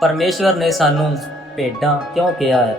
ਪਰਮੇਸ਼ਵਰ ਨੇ ਸਾਨੂੰ ਭੇਡਾਂ ਕਿਉਂ ਕਿਹਾ ਹੈ?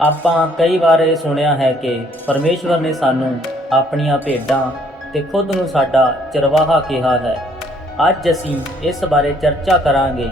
ਆਪਾਂ ਕਈ ਵਾਰ ਇਹ ਸੁਣਿਆ ਹੈ ਕਿ ਪਰਮੇਸ਼ਵਰ ਨੇ ਸਾਨੂੰ ਆਪਣੀਆਂ ਭੇਡਾਂ ਤੇ ਖੁਦ ਨੂੰ ਸਾਡਾ ਚਰਵਾਹਾ ਕਿਹਾ ਹੈ। ਅੱਜ ਅਸੀਂ ਇਸ ਬਾਰੇ ਚਰਚਾ ਕਰਾਂਗੇ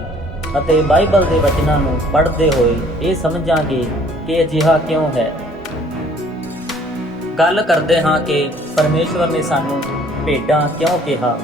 ਅਤੇ ਬਾਈਬਲ ਦੇ ਵਚਨਾਂ ਨੂੰ ਪੜ੍ਹਦੇ ਹੋਏ ਇਹ ਸਮਝਾਂਗੇ ਕਿ ਅਜਿਹਾ ਕਿਉਂ ਹੈ। ਗੱਲ ਕਰਦੇ ਹਾਂ ਕਿ ਪਰਮੇਸ਼ਵਰ ਨੇ ਸਾਨੂੰ ਭੇਡਾਂ ਕਿਉਂ ਕਿਹਾ?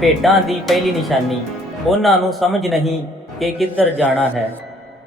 ਭੇਡਾਂ ਦੀ ਪਹਿਲੀ ਨਿਸ਼ਾਨੀ, ਉਹਨਾਂ ਨੂੰ ਸਮਝ ਨਹੀਂ ਕਿ ਕਿੱਧਰ ਜਾਣਾ ਹੈ।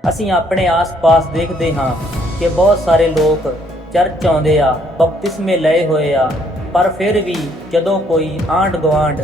ਅਸੀਂ ਆਪਣੇ ਆਸ-ਪਾਸ ਦੇਖਦੇ ਹਾਂ ਕਿ ਬਹੁਤ ਸਾਰੇ ਲੋਕ ਚਰਚ ਆਉਂਦੇ ਆ, ਬਪਤਿਸਮੇ ਲਏ ਹੋਏ ਆ, ਪਰ ਫਿਰ ਵੀ ਜਦੋਂ ਕੋਈ ਆਂਢ ਗੁਆਂਢ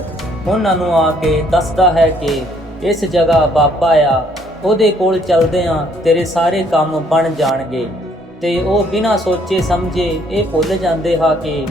ਉਹਨਾਂ ਨੂੰ ਆ ਕੇ ਦੱਸਦਾ ਹੈ ਕਿ ਇਸ ਜਗ੍ਹਾ ਬਾਬਾ ਆ, ਉਹਦੇ ਕੋਲ ਚੱਲਦੇ ਆ ਤੇਰੇ ਸਾਰੇ ਕੰਮ ਬਣ ਜਾਣਗੇ। ਤੇ ਉਹ ਬਿਨਾਂ ਸੋਚੇ ਸਮਝੇ ਇਹ ਭੁੱਲ ਜਾਂਦੇ ਹਾਂ ਕਿ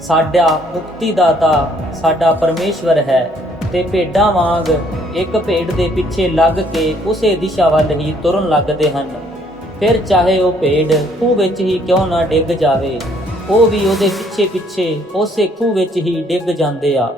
ਸਾਡਾ ਮੁਕਤੀਦਾਤਾ ਸਾਡਾ ਪਰਮੇਸ਼ਵਰ ਹੈ ਤੇ ਭੇਡਾਂ ਵਾਂਗ ਇੱਕ ਭੇਡ ਦੇ ਪਿੱਛੇ ਲੱਗ ਕੇ ਉਸੇ ਦਿਸ਼ਾ ਵੱਲ ਹੀ ਤੁਰਨ ਲੱਗਦੇ ਹਨ। ਫਿਰ ਚਾਹੇ ਉਹ ਭੇਡ ਖੂਹ ਵਿੱਚ ਹੀ ਕਿਉਂ ਨਾ ਡਿੱਗ ਜਾਵੇ, ਉਹ ਵੀ ਉਹਦੇ ਪਿੱਛੇ ਪਿੱਛੇ ਉਸੇ ਖੂਹ ਵਿੱਚ ਹੀ ਡਿੱਗ ਜਾਂਦੇ ਆ।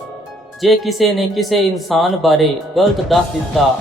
ਜੇ ਕਿਸੇ ਨੇ ਕਿਸੇ ਇਨਸਾਨ ਬਾਰੇ ਗਲਤ ਦੱਸ ਦਿੱਤਾ,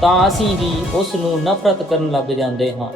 ਤਾਂ ਅਸੀਂ ਵੀ ਉਸ ਨੂੰ ਨਫ਼ਰਤ ਕਰਨ ਲੱਗ ਜਾਂਦੇ ਹਾਂ।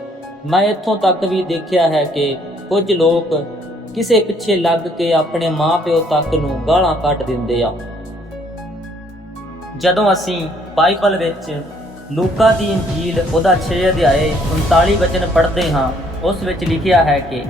ਮੈਂ ਇੱਥੋਂ ਤੱਕ ਵੀ ਦੇਖਿਆ ਹੈ ਕਿ ਕੁਝ ਲੋਕ ਕਿਸੇ ਪਿੱਛੇ ਲੱਗ ਕੇ ਆਪਣੇ ਮਾਪਿਓ ਤੱਕ ਨੂੰ ਗਾਲਾਂ ਕੱਢ ਦਿੰਦੇ ਆ। ਜਦੋਂ ਅਸੀਂ ਬਾਈਬਲ ਵਿੱਚ ਲੂਕਾ ਦੀ ਇੰਜੀਲ ਉਹਦਾ 6 ਅਧਿਆਏ 39 ਵਚਨ ਪੜ੍ਹਦੇ ਹਾਂ, ਉਸ ਵਿੱਚ ਲਿਖਿਆ ਹੈ ਕਿ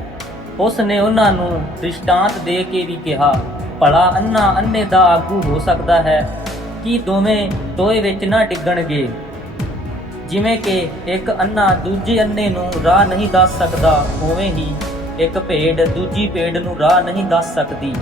ਉਸ ਨੇ ਉਹਨਾਂ ਨੂੰ ਦ੍ਰਿਸ਼ਟਾਂਤ ਦੇ ਕੇ ਵੀ ਕਿਹਾ, ਭਲਾ ਅੰਨਾ ਅੰਨੇ ਦਾ ਆਗੂ ਹੋ ਸਕਦਾ ਹੈ ਕਿ ਦੋਵੇਂ ਟੋਏ ਵਿੱਚ ਨਾ ਡਿੱਗਣਗੇ। ਜਿਵੇਂ ਕਿ ਇੱਕ ਅੰਨਾ ਦੂਜੇ ਅੰਨੇ ਨੂੰ ਰਾਹ ਨਹੀਂ ਦੱਸ ਸਕਦਾ, ਉਵੇਂ ਹੀ ਇੱਕ ਭੇਡ ਦੂਜੀ ਭੇਡ ਨੂੰ ਰਾਹ ਨਹੀਂ ਦੱਸ ਸਕਦੀ।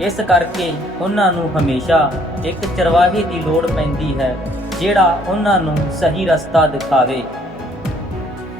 ਇਸ ਕਰਕੇ ਉਹਨਾਂ ਨੂੰ ਹਮੇਸ਼ਾ ਇੱਕ ਚਰਵਾਹੇ ਦੀ ਲੋੜ ਪੈਂਦੀ ਹੈ, ਜਿਹੜਾ ਉਹਨਾਂ ਨੂੰ ਸਹੀ ਰਸਤਾ ਦਿਖਾਵੇ।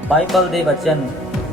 ਬਾਈਬਲ ਦੇ ਵਚਨ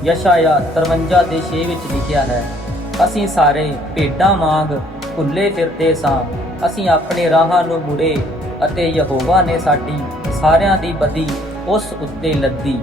ਯਸ਼ਾਇਆ 53 ਦੇ 6 ਵਿੱਚ ਲਿਖਿਆ ਹੈ, ਅਸੀਂ ਸਾਰੇ ਭੇਡਾਂ ਵਾਂਗ ਭੁੱਲੇ ਫਿਰਦੇ ਸਾਂ। ਅਸੀਂ ਆਪਣੇ ਰਾਹਾਂ ਨੂੰ ਮੁੜੇ ਅਤੇ ਯਹੋਵਾ ਨੇ ਸਾਡੀ ਸਾਰਿਆਂ ਦੀ ਬਦੀ ਉਸ ਉੱਤੇ ਲੱਦੀ।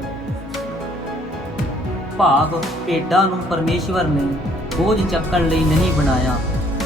ਭਾਵ ਭੇਡਾਂ ਨੂੰ ਪਰਮੇਸ਼ਵਰ ਨੇ ਬੋਝ ਚੱਕਣ ਲਈ ਨਹੀਂ ਬਣਾਇਆ।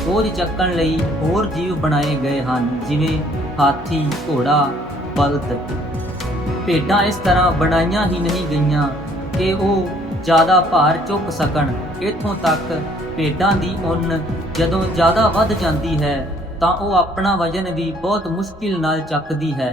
ਬੋਝ ਚੱਕਣ ਲਈ ਹੋਰ ਜੀਵ ਬਣਾਏ ਗਏ ਹਨ, ਜਿਵੇਂ ਹਾਥੀ, ਘੋੜਾ ਬਲਦ ਭੇਡਾਂ ਇਸ ਤਰ੍ਹਾਂ ਬਣਾਈਆਂ ਹੀ ਨਹੀਂ ਗਈਆਂ ਕਿ ਉਹ ਜ਼ਿਆਦਾ ਭਾਰ ਚੁੱਕ ਸਕਣ। ਇੱਥੋਂ ਤੱਕ ਭੇਡਾਂ ਦੀ ਉੱਨ ਜਦੋਂ ਜ਼ਿਆਦਾ ਵੱਧ ਜਾਂਦੀ ਹੈ, ਤਾਂ ਉਹ ਆਪਣਾ ਵਜਨ ਵੀ ਬਹੁਤ ਮੁਸ਼ਕਿਲ ਨਾਲ ਚੱਕਦੀ ਹੈ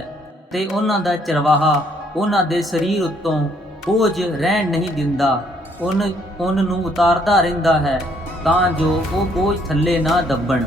ਤੇ ਉਹਨਾਂ ਦਾ ਚਰਵਾਹਾ ਉਹਨਾਂ ਦੇ ਸਰੀਰ ਉੱਤੋਂ ਬੋਝ ਰਹਿਣ ਨਹੀਂ ਦਿੰਦਾ। ਉਹਨ ਉਹਨ ਨੂੰ ਉਤਾਰਦਾ ਰਹਿੰਦਾ ਹੈ। ਤਾਂ ਜੋ ਉਹ ਬੋਝ ਥੱਲੇ ਨਾ ਦੱਬਣ।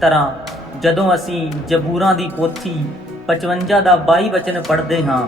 ਤਰ੍ਹਾਂ ਜਦੋਂ ਅਸੀਂ ਜਬੂਰਾਂ ਦੀ ਪੋਥੀ 55 ਦਾ 22 ਵਚਨ ਪੜ੍ਹਦੇ ਹਾਂ,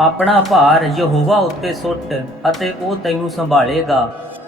ਆਪਣਾ ਭਾਰ ਯਹੋਵਾ ਉੱਤੇ ਸੁੱਟ ਅਤੇ ਉਹ ਤੈਨੂੰ ਸੰਭਾਲੇਗਾ,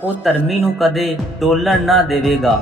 ਉਹ ਧਰਮੀ ਨੂੰ ਕਦੇ ਡੋਲਣ ਨਾ ਦੇਵੇਗਾ।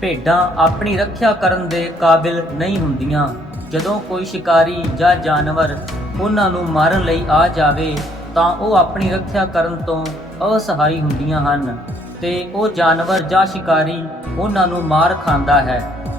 ਭੇਡਾਂ ਆਪਣੀ ਰੱਖਿਆ ਕਰਨ ਦੇ ਕਾਬਿਲ ਨਹੀਂ ਹੁੰਦੀਆਂ। ਜਦੋਂ ਕੋਈ ਸ਼ਿਕਾਰੀ ਜਾਂ ਜਾਨਵਰ ਉਹਨਾਂ ਨੂੰ ਮਾਰਨ ਲਈ ਆ ਜਾਵੇ ਤਾਂ ਉਹ ਆਪਣੀ ਰੱਖਿਆ ਕਰਨ ਤੋਂ ਅਸਹਾਈ ਹੁੰਦੀਆਂ ਹਨ ਤੇ ਉਹ ਜਾਨਵਰ ਜਾਂ ਸ਼ਿਕਾਰੀ ਉਹਨਾਂ ਨੂੰ ਮਾਰ ਖਾਂਦਾ ਹੈ।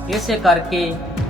ਇਸੇ ਕਰਕੇ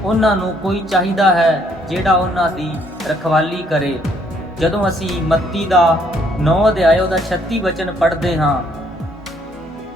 ਉਹਨਾਂ ਨੂੰ ਕੋਈ ਚਾਹੀਦਾ ਹੈ ਜਿਹੜਾ ਉਹਨਾਂ ਦੀ ਰਖਵਾਲੀ ਕਰੇ। ਜਦੋਂ ਅਸੀਂ ਮੱਤੀ ਦਾ 9 ਅਧਿਆਇ ਉਹਦਾ 36 ਵਚਨ ਪੜ੍ਹਦੇ ਹਾਂ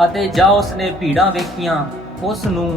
ਅਤੇ ਜਾਂ ਉਸਨੇ ਭੀੜਾਂ ਵੇਖੀਆਂ ਉਸ ਨੂੰ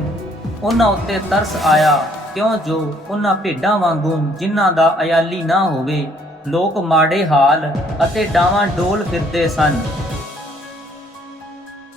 ਉਹਨਾਂ ਉੱਤੇ ਤਰਸ ਆਇਆ ਕਿਉਂ ਜੋ ਉਹਨਾਂ ਭੇਡਾਂ ਵਾਂਗੂ ਜਿਨ੍ਹਾਂ ਦਾ ਅਯਾਲੀ ਨਾ ਹੋਵੇ। ਲੋਕ ਮਾੜੇ ਹਾਲ ਅਤੇ ਡਾਵਾਂ ਡੋਲ ਫਿਰਦੇ ਸਨ।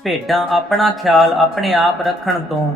ਭੇਡਾਂ ਆਪਣਾ ਖਿਆਲ ਆਪਣੇ ਆਪ ਰੱਖਣ ਤੋਂ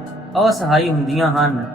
ਅਸਹਾਈ ਹੁੰਦੀਆਂ ਹਨ।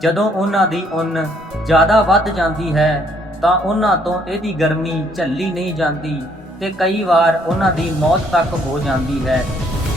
ਜਦੋਂ ਉਹਨਾਂ ਦੀ ਉੱਨ ਜ਼ਿਆਦਾ ਵੱਧ ਜਾਂਦੀ ਹੈ, ਤਾਂ ਉਹਨਾਂ ਤੋਂ ਇਹਦੀ ਗਰਮੀ ਝੱਲੀ ਨਹੀਂ ਜਾਂਦੀ ਤੇ ਕਈ ਵਾਰ ਉਹਨਾਂ ਦੀ ਮੌਤ ਤੱਕ ਹੋ ਜਾਂਦੀ ਹੈ।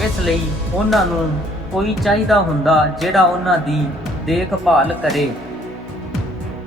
ਇਸ ਲਈ ਉਹਨਾਂ ਨੂੰ ਕੋਈ ਚਾਹੀਦਾ ਹੁੰਦਾ ਜਿਹੜਾ ਉਹਨਾਂ ਦੀ ਦੇਖਭਾਲ ਕਰੇ।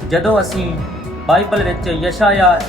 ਜਦੋਂ ਅਸੀਂ ਬਾਈਬਲ ਵਿੱਚ ਯਸ਼ਾਇਆ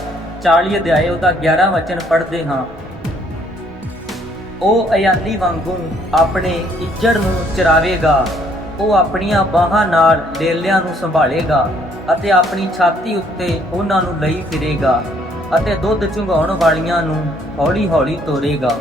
40 ਅਧਿਆਏ ਉਹਦਾ 11 ਵਚਨ ਪੜ੍ਹਦੇ ਹਾਂ। ਉਹ ਅਯਾਲੀ ਵਾਂਗੂ ਆਪਣੇ ਇੱਜੜ ਨੂੰ ਚਰਾਵੇਗਾ, ਉਹ ਆਪਣੀਆਂ ਬਾਹਾਂ ਨਾਲ ਡੇਲਿਆਂ ਨੂੰ ਸੰਭਾਲੇਗਾ ਅਤੇ ਆਪਣੀ ਛਾਤੀ ਉੱਤੇ ਉਹਨਾਂ ਨੂੰ ਲਈ ਫਿਰੇਗਾ ਅਤੇ ਦੁੱਧ ਚੁੰਘਾਉਣ ਵਾਲੀਆਂ ਨੂੰ ਹੌਲੀ-ਹੌਲੀ ਤੋਰੇਗਾ।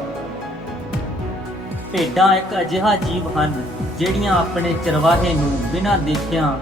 ਭੇਡਾਂ ਇੱਕ ਅਜਿਹਾ ਜੀਵ ਹਨ, ਜਿਹੜੀਆਂ ਆਪਣੇ ਚਰਵਾਹੇ ਨੂੰ ਬਿਨਾਂ ਦੇਖਿਆਂ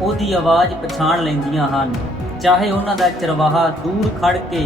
ਉਹਦੀ ਆਵਾਜ਼ ਪਛਾਣ ਲੈਂਦੀਆਂ ਹਨ। ਚਾਹੇ ਉਹਨਾਂ ਦਾ ਚਰਵਾਹਾ ਦੂਰ ਖੜ ਕੇ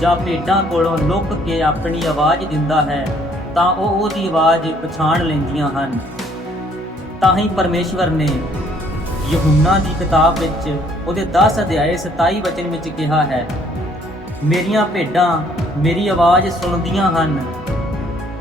ਜਾਂ ਭੇਡਾਂ ਕੋਲੋਂ ਲੁੱਕ ਕੇ ਆਪਣੀ ਆਵਾਜ਼ ਦਿੰਦਾ ਹੈ, ਤਾਂ ਉਹ ਉਹਦੀ ਆਵਾਜ਼ ਪਛਾਣ ਲੈਂਦੀਆਂ ਹਨ। ਤਾਂ ਹੀ ਪਰਮੇਸ਼ਵਰ ਨੇ ਯਹੂਨਾ ਦੀ ਕਿਤਾਬ ਵਿੱਚ ਉਹਦੇ 10 ਅਧਿਆਏ 27 ਵਚਨ ਵਿੱਚ ਕਿਹਾ ਹੈ, ਮੇਰੀਆਂ ਭੇਡਾਂ ਮੇਰੀ ਆਵਾਜ਼ ਸੁਣਦੀਆਂ ਹਨ,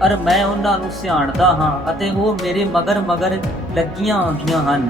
ਅਰ ਮੈਂ ਉਹਨਾਂ ਨੂੰ ਸਿਆਣਦਾ ਹਾਂ ਅਤੇ ਉਹ ਮੇਰੇ ਮਗਰ ਮਗਰ ਲੱਗੀਆਂ ਆਉਂਦੀਆਂ ਹਨ।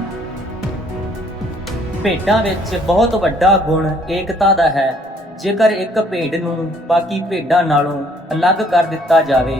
ਭੇਡਾਂ ਵਿੱਚ ਬਹੁਤ ਵੱਡਾ ਗੁਣ ਏਕਤਾ ਦਾ ਹੈ। ਜੇਕਰ ਇੱਕ ਭੇਡ ਨੂੰ ਬਾਕੀ ਭੇਡਾਂ ਨਾਲੋਂ ਅਲੱਗ ਕਰ ਦਿੱਤਾ ਜਾਵੇ,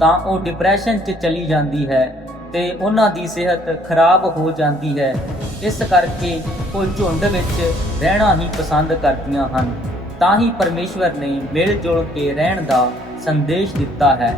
ਤਾਂ ਉਹ ਡਿਪਰੈਸ਼ਨ 'ਚ ਚਲੀ ਜਾਂਦੀ ਹੈ ਤੇ ਉਹਨਾਂ ਦੀ ਸਿਹਤ ਖਰਾਬ ਹੋ ਜਾਂਦੀ ਹੈ। ਇਸ ਕਰਕੇ ਉਹ ਝੁੰਡ ਵਿੱਚ ਰਹਿਣਾ ਹੀ ਪਸੰਦ ਕਰਦੀਆਂ ਹਨ। ਤਾਂ ਹੀ ਪਰਮੇਸ਼ਵਰ ਨੇ ਮਿਲ ਜੁਲ ਕੇ ਰਹਿਣ ਦਾ ਸੰਦੇਸ਼ ਦਿੱਤਾ ਹੈ।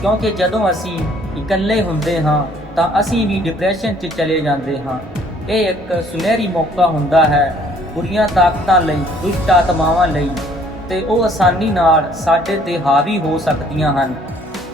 ਕਿਉਂਕਿ ਜਦੋਂ ਅਸੀਂ ਇਕੱਲੇ ਹੁੰਦੇ ਹਾਂ, ਤਾਂ ਅਸੀਂ ਵੀ ਡਿਪਰੈਸ਼ਨ 'ਚ ਚਲੇ ਜਾਂਦੇ ਹਾਂ। ਇਹ ਇੱਕ ਸੁਨਹਿਰੀ ਮੌਕਾ ਹੁੰਦਾ ਹੈ ਬੁਰੀਆਂ ਤਾਕਤਾਂ ਲਈ ਦੁਸ਼ਟ ਆਤਮਾਵਾਂ ਲਈ ਤੇ ਉਹ ਆਸਾਨੀ ਨਾਲ ਸਾਡੇ ਤੇ ਹਾਵੀ ਹੋ ਸਕਦੀਆਂ ਹਨ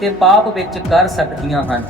ਤੇ ਪਾਪ ਵਿੱਚ ਕਰ ਸਕਦੀਆਂ ਹਨ।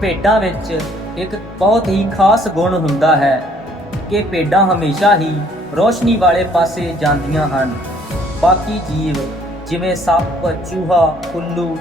ਭੇਡਾਂ ਵਿੱਚ ਇੱਕ ਬਹੁਤ ਹੀ ਖਾਸ ਗੁਣ ਹੁੰਦਾ ਹੈ ਕਿ ਭੇਡਾਂ ਹਮੇਸ਼ਾ ਹੀ ਰੋਸ਼ਨੀ ਵਾਲੇ ਪਾਸੇ ਜਾਂਦੀਆਂ ਹਨ। ਬਾਕੀ ਜੀਵ ਜਿਵੇਂ ਸੱਪ, ਚੂਹਾ ਉੱਲੂ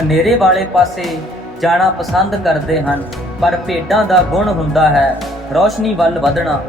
ਹਨੇਰੇ ਵਾਲੇ ਪਾਸੇ ਜਾਣਾ ਪਸੰਦ ਕਰਦੇ ਹਨ। ਪਰ ਭੇਡਾਂ ਦਾ ਗੁਣ ਹੁੰਦਾ ਹੈ। ਰੋਸ਼ਨੀ ਵੱਲ ਵਧਣਾ।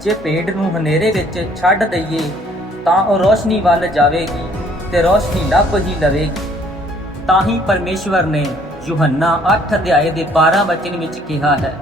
ਜੇ ਭੇਡ ਨੂੰ ਹਨੇਰੇ ਵਿੱਚ ਛੱਡ ਦਈਏ, ਤਾਂ ਉਹ ਰੋਸ਼ਨੀ ਵੱਲ ਜਾਵੇਗੀ ਤੇ ਰੋਸ਼ਨੀ ਲੱਭ ਹੀ ਲਵੇਗੀ। ਤਾਂ ਹੀ ਪਰਮੇਸ਼ਵਰ ਨੇ ਯੋਹੰਨਾ 8 ਅਧਿਆਏ ਦੇ 12 ਵਚਨ ਵਿੱਚ ਕਿਹਾ ਹੈ।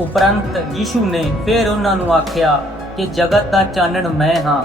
ਉਪਰੰਤ ਯੀਸ਼ੂ ਨੇ ਫਿਰ ਉਹਨਾਂ ਨੂੰ ਆਖਿਆ ਕਿ ਜਗਤ ਦਾ ਚਾਨਣ ਮੈਂ ਹਾਂ,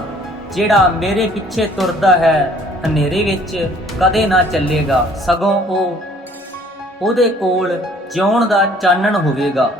ਜਿਹੜਾ ਮੇਰੇ ਪਿੱਛੇ ਤੁਰਦਾ ਹੈ, ਹਨੇਰੇ ਵਿੱਚ ਕਦੇ ਨਾ ਚੱਲੇਗਾ। ਸਗੋਂ ਉਹ ਉਹਦੇ ਕੋਲ ਜਿਉਣ ਦਾ ਚਾਨਣ ਹੋਵੇਗਾ।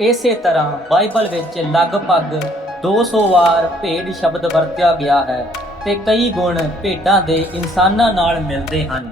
ਇਸੇ ਤਰ੍ਹਾਂ ਬਾਈਬਲ ਵਿੱਚ ਲਗਭਗ 200 ਵਾਰ ਭੇਡ ਸ਼ਬਦ ਵਰਤਿਆ ਗਿਆ ਹੈ ਤੇ ਕਈ ਗੁਣ ਭੇਡਾਂ ਦੇ ਇਨਸਾਨਾਂ ਨਾਲ ਮਿਲਦੇ ਹਨ।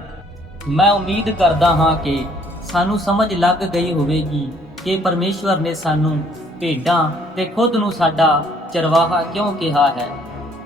ਮੈਂ ਉਮੀਦ ਕਰਦਾ ਹਾਂ ਕਿ ਸਾਨੂੰ ਸਮਝ ਲੱਗ ਗਈ ਹੋਵੇਗੀ ਕਿ ਪਰਮੇਸ਼ਵਰ ਨੇ ਸਾਨੂੰ ਭੇਡਾਂ ਤੇ ਖੁਦ ਨੂੰ ਸਾਡਾ ਚਰਵਾਹਾ ਕਿਉਂ ਕਿਹਾ ਹੈ?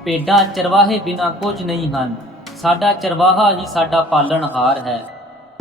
ਭੇਡਾਂ ਚਰਵਾਹੇ ਬਿਨਾ ਕੁਝ ਨਹੀਂ ਹਨ। ਸਾਡਾ ਚਰਵਾਹਾ ਹੀ ਸਾਡਾ ਪਾਲਣਹਾਰ ਹੈ।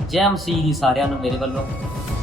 ਜੈ ਮਸੀਹ ਦੀ ਸਾਰਿਆਂ ਨੂੰ ਮੇਰੇ ਵੱਲੋਂ।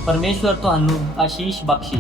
ਪਰਮੇਸ਼ਵਰ ਤੁਹਾਨੂੰ ਆਸ਼ੀਸ਼ ਬਖਸ਼ੇ।